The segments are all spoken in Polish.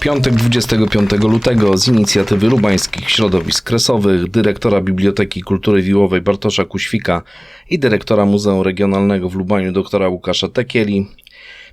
piątek 25 lutego z inicjatywy lubańskich środowisk kresowych, dyrektora Biblioteki Kultury Wiłowej Bartosza Kuświka i dyrektora Muzeum Regionalnego w Lubaniu doktora Łukasza Tekieli,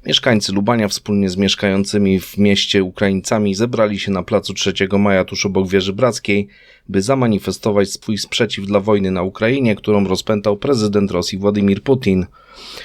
mieszkańcy Lubania wspólnie z mieszkającymi w mieście Ukraińcami zebrali się na placu 3 maja tuż obok wieży brackiej, by zamanifestować swój sprzeciw dla wojny na Ukrainie, którą rozpętał prezydent Rosji Władimir Putin.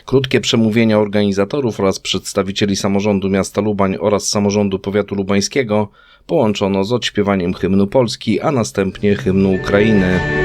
Krótkie przemówienia organizatorów oraz przedstawicieli samorządu miasta Lubań oraz samorządu powiatu lubańskiego połączono z odśpiewaniem hymnu Polski, a następnie hymnu Ukrainy.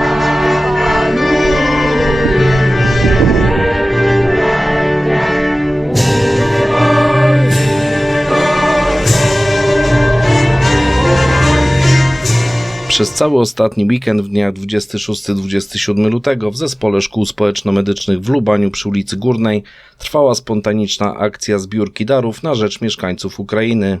Przez cały ostatni weekend w dniach 26-27 lutego w Zespole Szkół Społeczno-Medycznych w Lubaniu przy ulicy Górnej trwała spontaniczna akcja zbiórki darów na rzecz mieszkańców Ukrainy.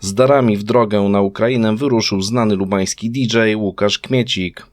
Z darami w drogę na Ukrainę wyruszył znany lubański DJ Łukasz Kmiecik.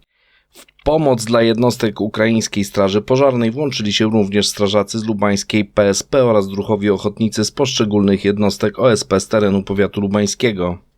W pomoc dla jednostek ukraińskiej Straży Pożarnej włączyli się również strażacy z lubańskiej PSP oraz druhowi ochotnicy z poszczególnych jednostek OSP z terenu powiatu lubańskiego.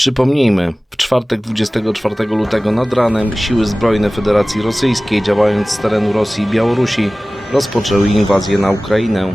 Przypomnijmy, w czwartek 24 lutego nad ranem siły zbrojne Federacji Rosyjskiej działając z terenu Rosji i Białorusi rozpoczęły inwazję na Ukrainę.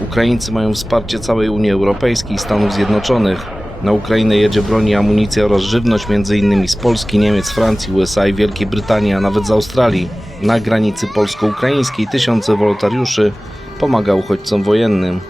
Ukraińcy mają wsparcie całej Unii Europejskiej i Stanów Zjednoczonych. Na Ukrainę jedzie broń i amunicja oraz żywność m.in. z Polski, Niemiec, Francji, USA i Wielkiej Brytanii, a nawet z Australii. Na granicy polsko-ukraińskiej tysiące wolontariuszy pomaga uchodźcom wojennym.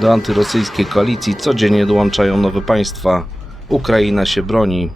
Do antyrosyjskiej koalicji codziennie dołączają nowe państwa. Ukraina się broni.